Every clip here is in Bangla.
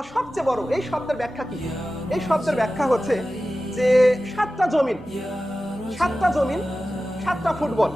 আল্লাহ সবচেয়ে বড়, এই শব্দের ব্যাখ্যা কি? এই শব্দের ব্যাখ্যা হচ্ছে যে সাতটা জমিন সাতটা জমিন, সাতটা ফুটবল।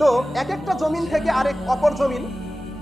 তো এক একটা জমিন থেকে আরেক অপর জমিন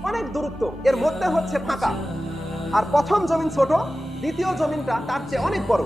অনেক দূরত্ব, এর মধ্যে হচ্ছে ফাঁকা। আর প্রথম জমিন ছোট, দ্বিতীয় জমিনটা তার চেয়ে অনেক বড়।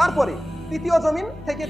তারপরে তৃতীয় জমিন থেকে,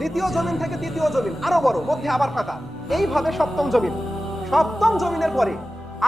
দ্বিতীয় জমিন থেকে তৃতীয় জমিন আরও বড়, মধ্যে আবার ফাঁকা। এইভাবে সপ্তম জমিন। সপ্তম জমিনের পরে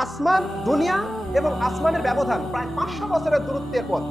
আসমান, দুনিয়া এবং আসমানের ব্যবধান প্রায় পাঁচশো বছরের দূরত্বের পথ।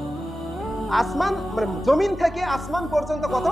আসমান মানে জমিন থেকে আসমান পর্যন্ত কত?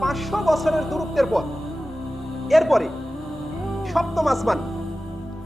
পাঁচশো বছরের দূরত্বের পথ। এরপরে সপ্তম আসমান।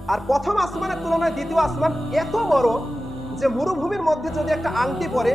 আর প্রথম আসমানের তুলনায় দ্বিতীয় আসমান এত বড় যে মরুভূমির মধ্যে যদি একটা আংটি পড়ে,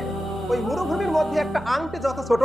ওই মরুভূমির মধ্যে একটা আংটি যত ছোট,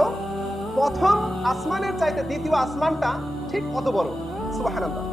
প্রথম আসমানের চাইতে দ্বিতীয় আসমানটা ঠিক অত বড়। সুবহানাল্লাহ।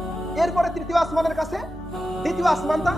এরপরে তৃতীয় আসমানের কাছে, দ্বিতীয় আসমানটা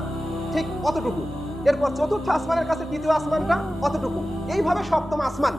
ঠিক অতটুকু। এরপর চতুর্থ আসমানের কাছে তৃতীয় আসমানটা অতটুকু। এইভাবে সপ্তম আসমান।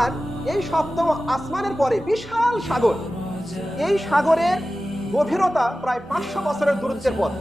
আর এই সপ্তম আসমানের পরে বিশাল সাগর। এই সাগরের গভীরতা প্রায় পাঁচশো বছরের দূরত্বের পথ।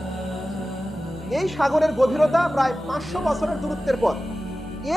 এই সাগরের গভীরতা প্রায় পাঁচশো বছরের দূরত্বের পথ।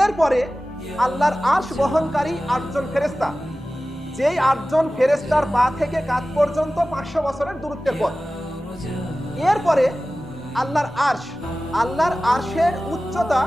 এরপরে আল্লাহর আশ বহনকারী আটজন ফেরেস্তা যেই আটজন ফেরেস্তার পা থেকে কাত পর্যন্ত পাঁচশো বছরের দূরত্বের পথ। এরপরে আল্লাহর আর্শ। আল্লাহর আর্শের উচ্চতা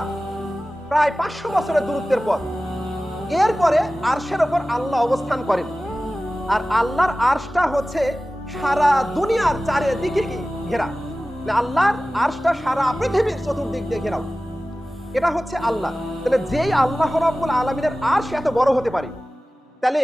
প্রায় পাঁচশো বছরের দূরত্বের পথ। এরপরে আর্শের ওপর আল্লাহ অবস্থান করেন। আর আল্লাহর আর্শটা হচ্ছে সারা দুনিয়ার চারিদিকে ঘেরা। আল্লাহর আর্শটা সারা পৃথিবীর চতুর্দিক দিয়ে ঘেরাও। এটা হচ্ছে আল্লাহ। তাহলে যেই আল্লাহ রাব্বুল আলমিনের আরশ এত বড় হতে পারে, তাহলে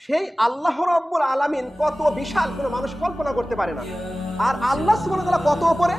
সেই আল্লাহ রাব্বুল আলামিন কত বিশাল কোনো মানুষ কল্পনা করতে পারে না। আর আল্লাহ তাআলা কত উপরে?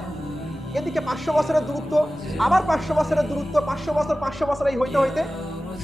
এদিকে পাঁচশো বছরের দূরত্ব, আবার পাঁচশো বছরের দূরত্ব, পাঁচশো বছর পাঁচশো বছর এই হইতে হইতে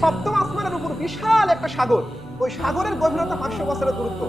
সপ্তম আসমানের উপর বিশাল একটা সাগর। ওই সাগরের গভীরতা পাঁচশো বছরের দূরত্ব।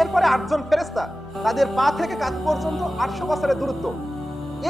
এরপরে আটজন ফেরেস্তা তাদের পা থেকে কাঁধ পর্যন্ত আটশো বছরের দূরত্ব।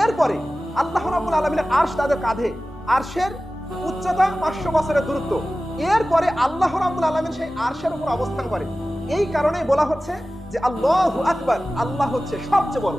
এরপরে আল্লাহ রাবুল আলমিনের আর্শ তাদের কাঁধে। আর্শের উচ্চতা পাঁচশো বছরের দূরত্ব। এরপরে আল্লাহ রাবুল আলমিন সেই আর্শের উপর অবস্থান করে। এই কারণেই বলা হচ্ছে যে আল্লাহ আকবার, আল্লাহ হচ্ছে সবচেয়ে বড়।